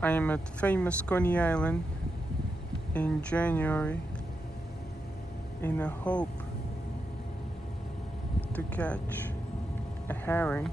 I am at famous Coney Island in January in a hope to catch a herring.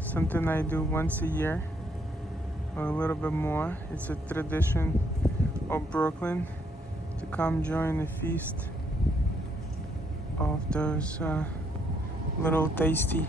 Something I do once a year or a little bit more. It's a tradition of Brooklyn to come join the feast of those uh, little tasty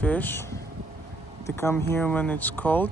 fish. To come here when it's cold,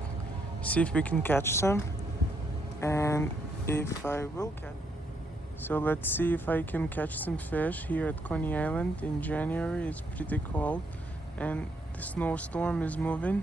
see if we can catch some, and if I will catch. So let's see if I can catch some fish here at Coney Island in January. It's pretty cold, and the snowstorm is moving.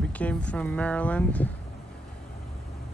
We came from Maryland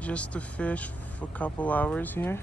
just to fish for a couple hours here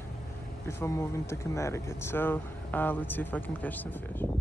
before moving to Connecticut. So uh, let's see if I can catch some fish.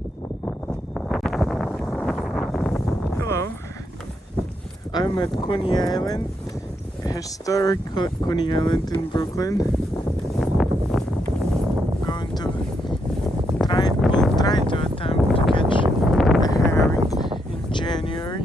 I'm at Coney Island, historic Coney Island in Brooklyn. Going to try, will try to attempt to catch a herring in January.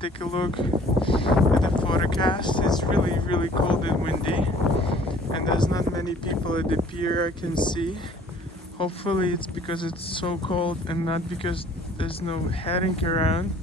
Take a look at the forecast. It's really, really cold and windy, and there's not many people at the pier I can see. Hopefully, it's because it's so cold and not because there's no herring around.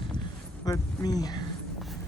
Let me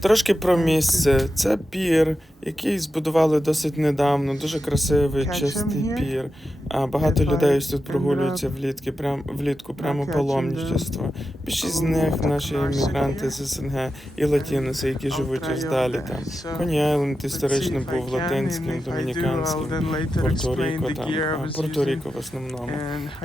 Трошки про місце. Це пір, який збудували досить недавно, дуже красивий, чистий пір. А багато людей ось тут прогулюються влітки, прям влітку, прямо паломничество. Більшість з них наші іммігранти з СНГ і латиноси, які живуть ось далі там. Коні Айленд історично був латинським, домініканським, Порто-Ріко там, Порто-Ріко в основному.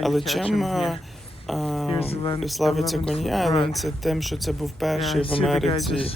Але чим славиться Коні Айленд, це тим, що це був перший в Америці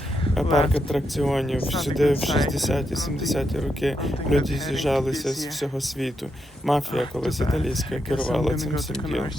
парк атракціонів. Сюди в 60-70-ті роки люди з'їжджалися з всього світу. Мафія колись італійська керувала цим всім ділом.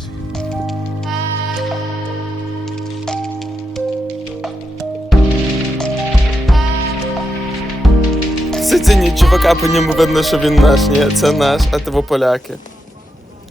Сидінні чувака, по ньому видно, що він наш. Ні, це наш, а того поляки.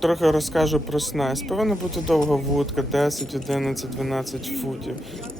Трохи розкажу про снасть. Повинна бути довга вудка, 10, 11, 12 футів.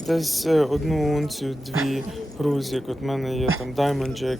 Десь е, одну унцію, дві грузік. От в мене є там Diamond Jack,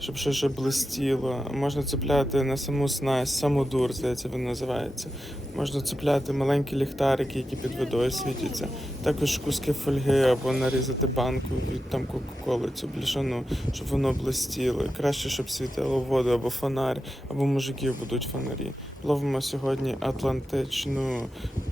щоб ще ще блистіло. Можна цепляти на саму снасть, самодур, здається, він називається. Можна цепляти маленькі ліхтарики, які під водою світяться. Також куски фольги або нарізати банку від там Кока-Коли, цю бляшану, щоб воно блистіло. Краще, щоб світило воду або фонарь, або мужиків будуть фонарі. Ловимо сьогодні атлантичну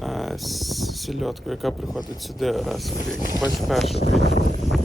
е, сільотку, яка приходить сюди раз в рік. Ось перша приїхала.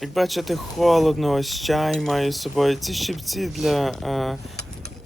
Як бачите, холодно, ось чай маю з собою. Ці щипці для, е,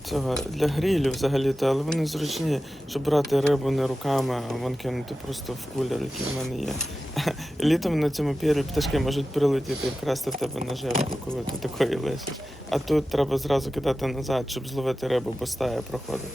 цього, для грилю взагалі-то, але вони зручні, щоб брати рибу не руками, а вон кинути просто в кулер, який в мене є. Літом на цьому пірі пташки можуть прилетіти і вкрасти в тебе наживку, коли ти такої лишиш. А тут треба зразу кидати назад, щоб зловити рибу, бо стая проходить.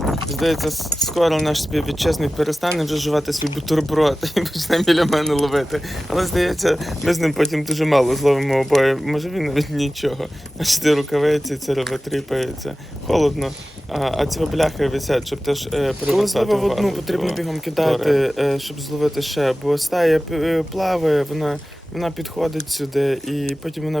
Здається, скоро наш співвітчизник перестане вже жувати свій бутерброд і почне біля мене ловити. Але здається, ми з ним потім дуже мало зловимо обоє. Може він навіть нічого. Бачите, рукавиці, це риба тріпається. Холодно. А, а ці бляхи висять, щоб теж е, Коли зловив одну, потрібно бігом кидати, е, щоб зловити ще, бо стая е, плаває, вона, вона підходить сюди, і потім вона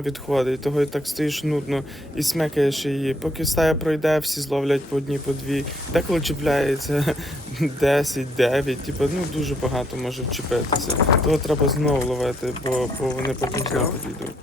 відходить. Того і так стоїш нудно і смекаєш її. Поки стая пройде, всі зловлять по одній, по дві. Деколи чіпляється 10, 9, типу, ну дуже багато може вчепитися. Того треба знову ловити, бо, бо вони потім знову підійдуть.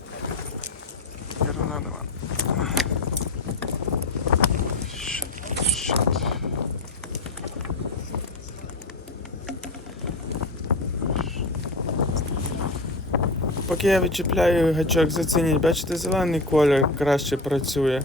Поки я відчіпляю гачок, зацініть, бачите, зелений колір краще працює.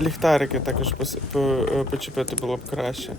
Ліхтарики також е, почепити було б краще.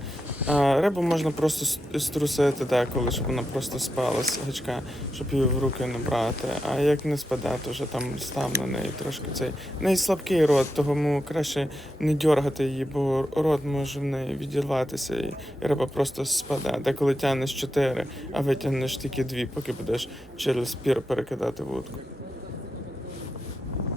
А, рибу можна просто струсити деколи, щоб вона просто спала з гачка, щоб її в руки не брати. А як не спаде, то вже там став на неї трошки цей. В слабкий рот, тому краще не дергати її, бо рот може в неї відірватися і риба просто спаде. Деколи тягнеш чотири, а витягнеш тільки дві, поки будеш через пір перекидати вудку.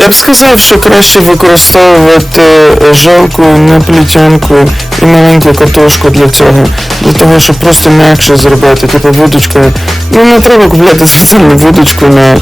Я б сказав, що краще використовувати жалку на плітянку і маленьку катушку для цього. Для того, щоб просто м'якше зробити. Типу вудочка. Ну не треба купляти спеціальну вудочку на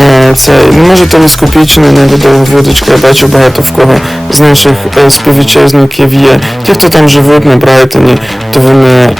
е, цей. Не може телескопічну навіть довгу вудочку. Я бачу багато в кого з наших е, співвітчизників є. Ті, хто там живуть на Брайтоні, то вони е,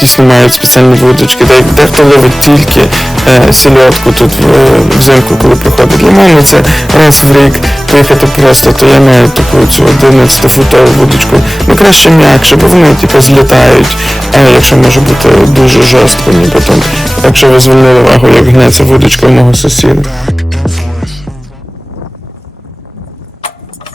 дійсно мають спеціальні вудочки. Дехто ловить тільки е, сільотку тут в, взимку, коли приходить. Для мене це раз в рік поїхати просто, то я маю таку цю 11-футову вудочку. Ну краще м'якше, бо вони типу злітають, а якщо може бути дуже жорстко, ніби там, якщо ви звернули увагу, як гнеться вудочка мого сусіда.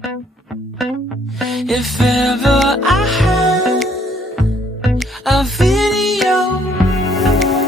If ever I had a video,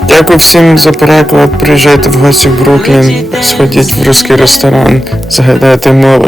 Дякую всім за переклад. Приїжджайте в гості в Бруклін, сходіть в русський ресторан, загадайте молодь.